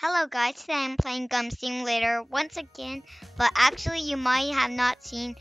Hello guys, today I'm playing Gum Simulator once again, but actually you might have not seen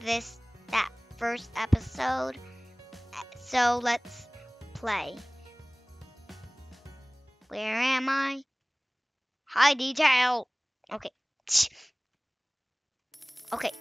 this, that first episode, so let's play. Where am I? High detail! Okay. Okay.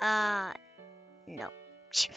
Uh, no.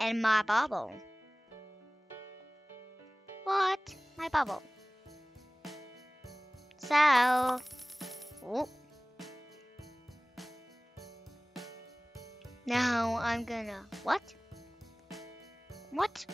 And my bubble. What? My bubble. So, now I'm gonna, what? What?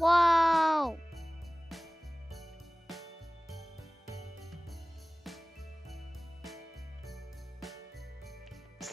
Whoa!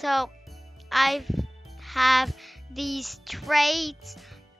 So, I have these traits.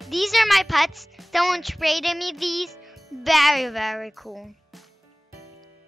These are my pets. Someone traded me these. Very, very cool.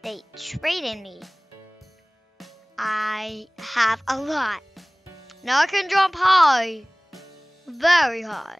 They traded me. I have a lot. Now I can jump high. Very high.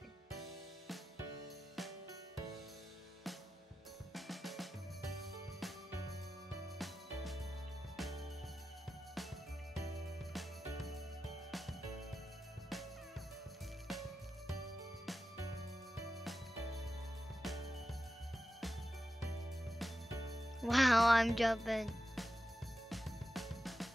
Wow, I'm jumping.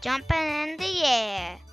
Jumping in the air.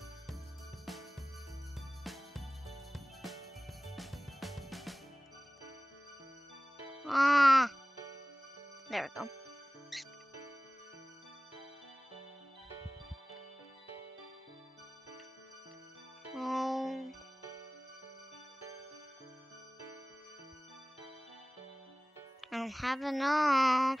Don't have enough.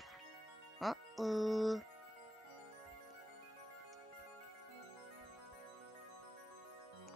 Uh-oh.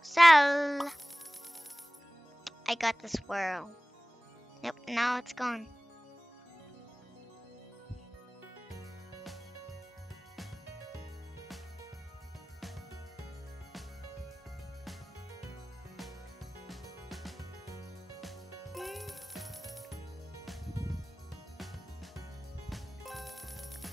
Sell. I got the swirl. Yep, now it's gone.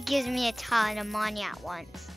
It gives me a ton of money at once.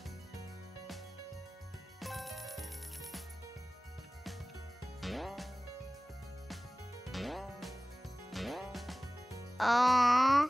Aww,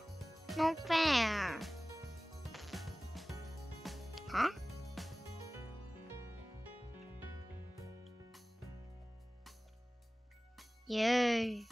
no fair. Huh? Yay.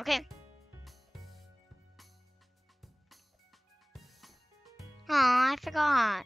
Okay. Oh, I forgot.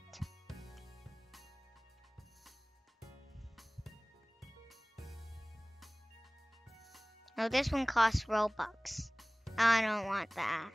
No, this one costs Robux. I don't want that.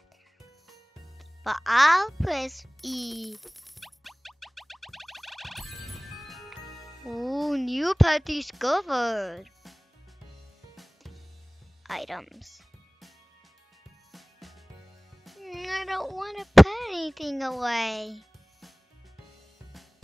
But I'll press E. Ooh, new pet discovered. Items. I don't want to put anything away.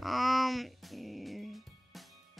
Um, mm,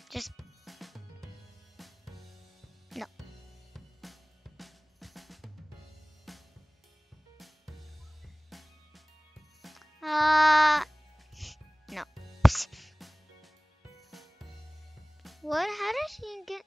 just no. Uh, no. What? How does she get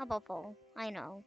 a bubble? I know.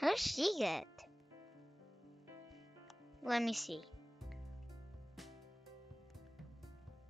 How does she get? Let me see.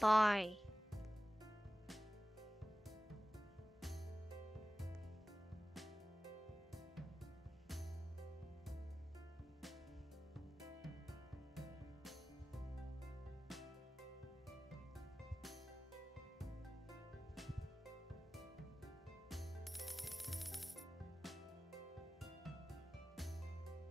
Bye.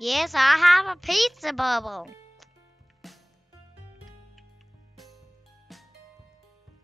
Yes, I have a pizza bubble.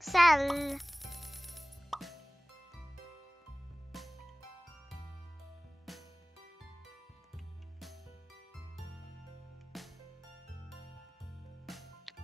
Sell.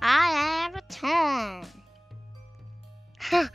I have a turn.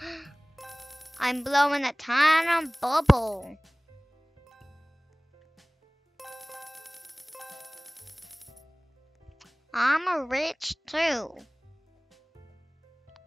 I'm blowing a tiny bubble. I'm a rich too.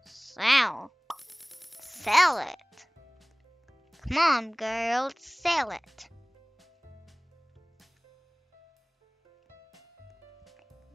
Sell. Sell it. Come on, girls, sell it.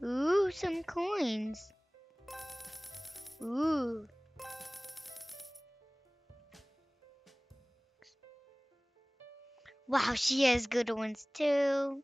Ooh, some coins. Ooh. Wow, she has good ones too.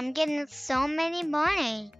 I'm getting so many money.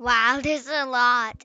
Wow, there's a lot.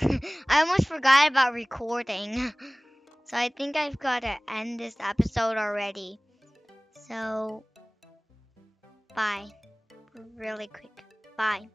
I almost forgot about recording. So I think I've got to end this episode already. So, bye. Really quick. Bye.